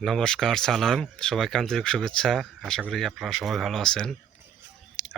নমস্কার, সালাম। সবাইকে আন্তরিক শুভেচ্ছা। আশা করি আপনারা সবাই ভালো আছেন।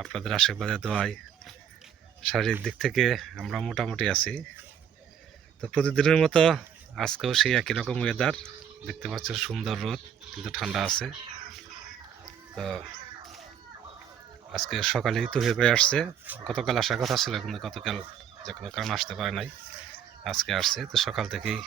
আপনাদের আশীর্বাদে দোয়াই শারীরিক দিক থেকে আমরা মোটামুটি আছি। তো প্রতিদিনের মতো আজকেও সেই একই রকম ওয়েদার দেখতে পাচ্ছেন সুন্দর রোদ, কিন্তু ঠান্ডা আছে। তো আজকে সকালেই তো হয়ে আসছে। গতকাল আসার কথা ছিল, কিন্তু গতকাল যে কোনো কারণ আসতে পারে নাই। আজকে আসছে, তো সকাল থেকেই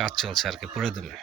কাজ চলছে আর কি পড়ে দুমে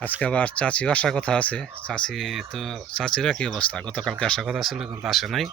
আজকে আবার চাচি আসার কথা আছে। চাচি তো চাচিরা কি অবস্থা। গতকালকে আসার কথা ছিল, কিন্তু আসে নাই।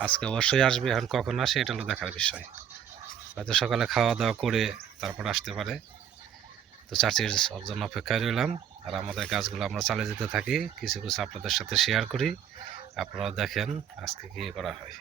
আজকে অবশ্যই আসবে, এখন কখন আসে এটা হলো দেখার বিষয়। হয়তো সকালে খাওয়া দাওয়া করে তারপর আসতে পারে। তো চাচির জন্য অপেক্ষায় রইলাম। আর আমাদের গাছগুলো আমরা চালিয়ে যেতে থাকি। কিছু কিছু আপনাদের সাথে শেয়ার করি। আপনারাও দেখেন আজকে কি করা হয়।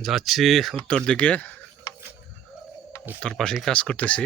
যাচ্ছি উত্তর দিকে। উত্তর পাশেই কাজ করতেছি।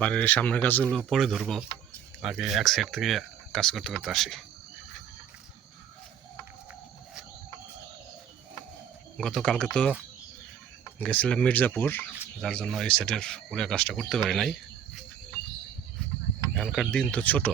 বাড়ির সামনের গাছগুলো পরে ধরবো। আগে এক সাইড থেকে কাজ করতে করতে আসি। গতকালকে তো গেছিলাম মির্জাপুর, যার জন্য এই সাইডের পুরো কাজটা করতে পারি নাই। এখনকার দিন তো ছোট।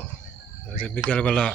বিকালবেলা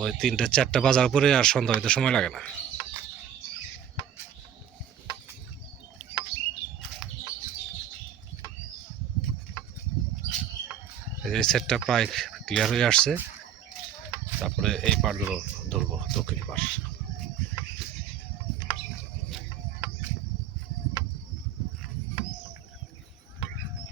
ওই তিনটা, চারটা বাজার পরে আর সন্ধ্যা হয়তো সময় লাগে না। এই সেটটা প্রায় ক্লিয়ার হয়ে আসছে। তারপরে এই পাড়গুলো ধরবো দক্ষিণ পাশ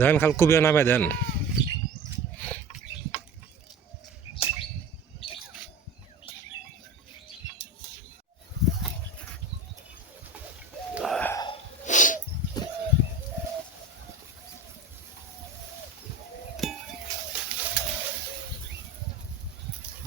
দেন খাল কুবিয়া নামে দেন।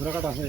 ঘোড়াকাটা আছে।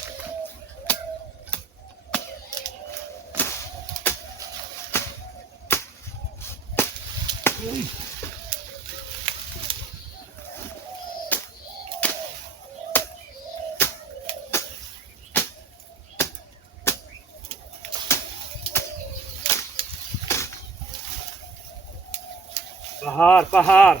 পাহাড় পাহাড়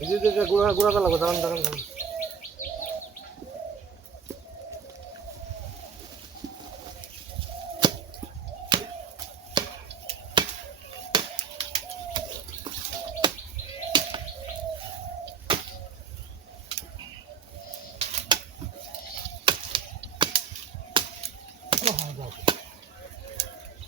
এই যে- যে যে গোড়া গোড়াটা লাগবে দাঁড়ান দাঁড়ান দাঁড়ান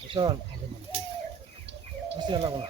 চল বেশি লাগবে না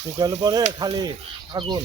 শুকালে পরে খালি আগুন।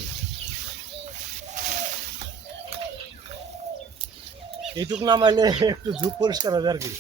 এইটুক নামাইলে একটু ঝুপ পরিষ্কার হবে আর কি।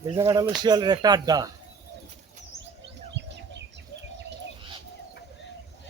এই জায়গাটা হলো শিয়ালের একটা আড্ডা।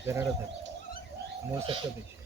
জেনারেটর দেখ মরিচ একটা দিই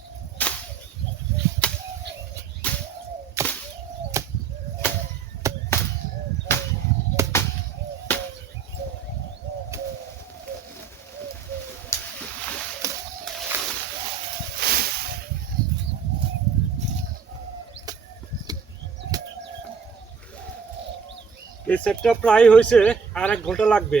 এই সেটটা প্রায় হয়েছে আর এক ঘণ্টা লাগবে।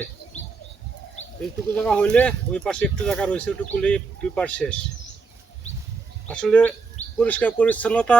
এইটুকু জায়গা হইলে ওই পাশে একটু জায়গা রয়েছে, ওটুকু দুই পার শেষ। আসলে পরিষ্কার পরিচ্ছন্নতা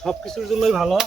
সব কিছুর জন্যই ভালো।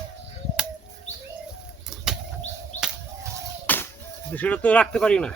সেটা তো রাখতে পারি না।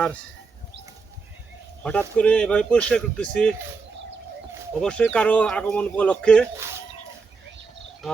আর হঠাৎ করে এভাবে পরিষ্কার করতেছি। অবশ্যই কারও আগমন উপলক্ষে।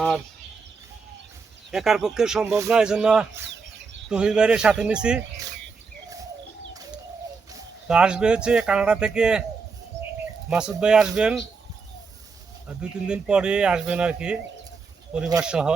আর একার পক্ষে সম্ভব না এই জন্য তহির বাইরের সাথে নিছি তো আসবে হচ্ছে কানাডা থেকে মাসুদ ভাই আসবেন। আর দুই, তিন দিন পরে আসবেন আর কি, পরিবার সহ।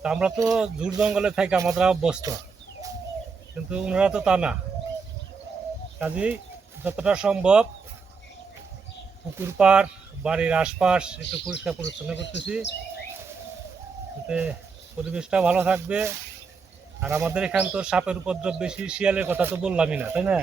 তা আমরা তো দূর জঙ্গলে থাকি আমাদের অভ্যস্ত। কিন্তু ওনারা তো তা না। কাজেই যতটা সম্ভব পুকুর পাড়, বাড়ির আশপাশ একটু পরিষ্কার পরিচ্ছন্ন করতেছি। যাতে পরিবেশটা ভালো থাকবে। আর আমাদের এখানে তো সাপের উপদ্রব বেশি, শিয়ালের কথা তো বললামই না, তাই না?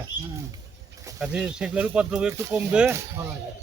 কাজে সেগুলোর উপদ্রব একটু কমবে।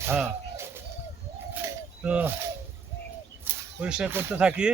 হ্যাঁ। তো পরিষ্কার করতে থাকি।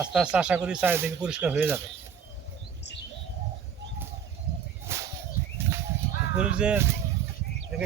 আস্তে আস্তে আশা করি চারিদিকে পরিষ্কার হয়ে যাবে।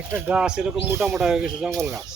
একটা গাছ এরকম মোটা মোটা হয়ে গেছে, জঙ্গল গাছ।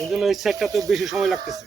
ওই জন্য এই সাইডটা তো বেশি সময় লাগতেছে।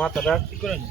মাথাটা কি করে নি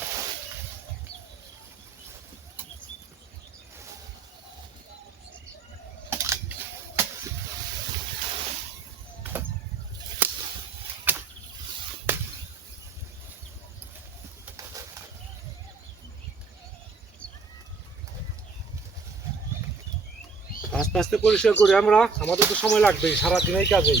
আস্তে আস্তে পরিষ্কার করি আমরা, আমাদের তো সময় লাগবেই, সারাদিন কাজেই।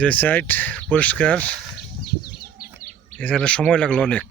যে সাইড পরিষ্কার, এখানে সময় লাগল অনেক।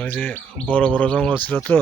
ওই যে বড় বড় জঙ্গল ছিল তো,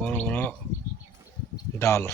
বড় বড় ডাল।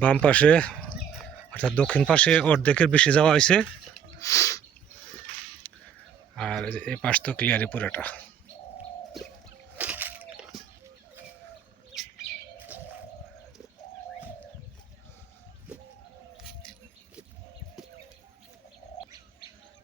বাম পাশে, অর্থাৎ দক্ষিণ পাশে অর্ধেকের বেশি যাওয়া হয়েছে। আর এই পাশ তো ক্লিয়ারই পুরোটা।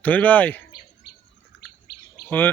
তৈরি ভাই ওই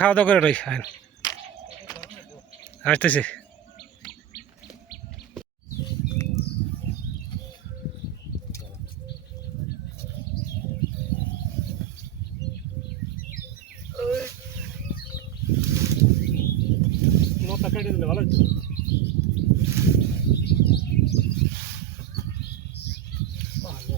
খাওয়া দাওয়া করে নাই। আসতেছি।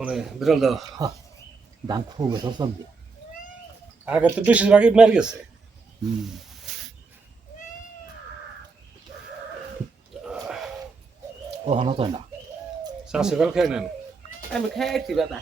মানে বিরল দাও দাম খুব বেশি সবজি আগে তো বেশিরভাগই মেরে গেছে হুম ও হনো তো না চাষি কাল খেয়ে নেন আমি খাইছি বাবা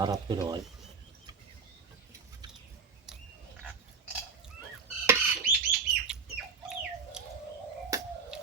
আর আপেল হয়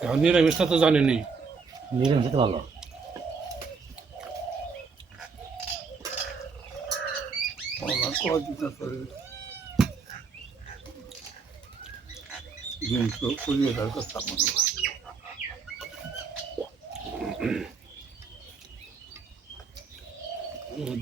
এখন নিরামিষটা তো জানেনি নিরামিষ তো ভালো।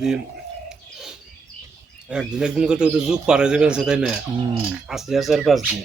দিন একদিন একদিন করতে যুগ পারে যাবেন তাই না? আর চার পাঁচ দিন।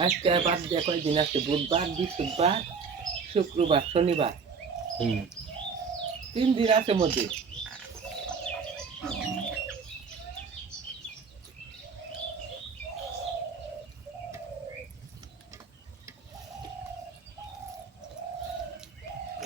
আজকে বাদ দিয়ে কয়দিন আছে? বুধবার বৃহস্পতিবার শুক্রবার শনিবার। হুম। তিন দিন আছে মধ্যে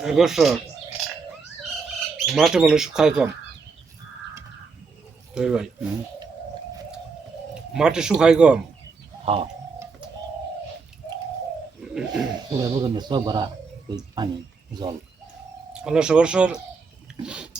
এবছর মাঠে মানুষ খায় কম। ভাই। মাঠে শুকায় কম। হ্যাঁ। পুরো বুঝলেন সব ভরা ওই পানি জল। পনেরোশো বছর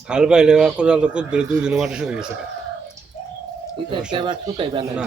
হাল বাইলে কোদাল তো খুব বেড়ে দুই দিনে মাঠে শুকিয়ে গেছে। এটা এবার শুকাইবে না।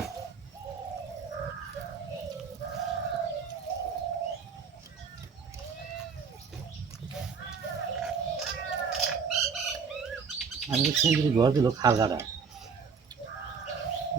আমি সেঞ্চুরি ঘর দিল খাল গাড়া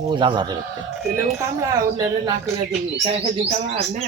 ও যা যাবে দেখতে। তাহলে ও কামলা ওনারে না করে সেদিন কামলা আর না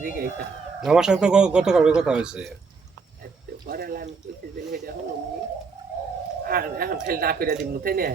জিজ্ঞাসা আমার সাথে তো গ- গতকালকে কথা হয়েছে। আর এখন ফেল না করে দিমু তাই না?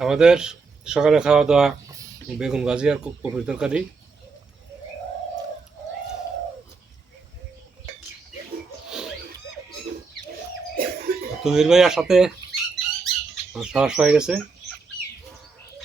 আমাদের সকালে খাওয়া দাওয়া বেগুন ভাজি আর খুব পটল তরকারি তুহির ভাই আর সাথে সাহস হয়ে গেছে।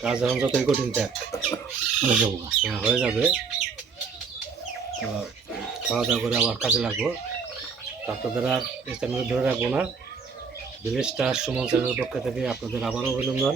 কাজ এখন যতই কঠিন থাক। হয়ে যাব। হ্যাঁ, যাবে। খাওয়া দাওয়া করে আবার কাজে লাগবো। আপনাদের আর এই চ্যানেলে ধরে রাখব না। ভিলেজ স্টার সুমন চ্যানেলের পক্ষ থেকে আপনাদের আবারও অভিনন্দন।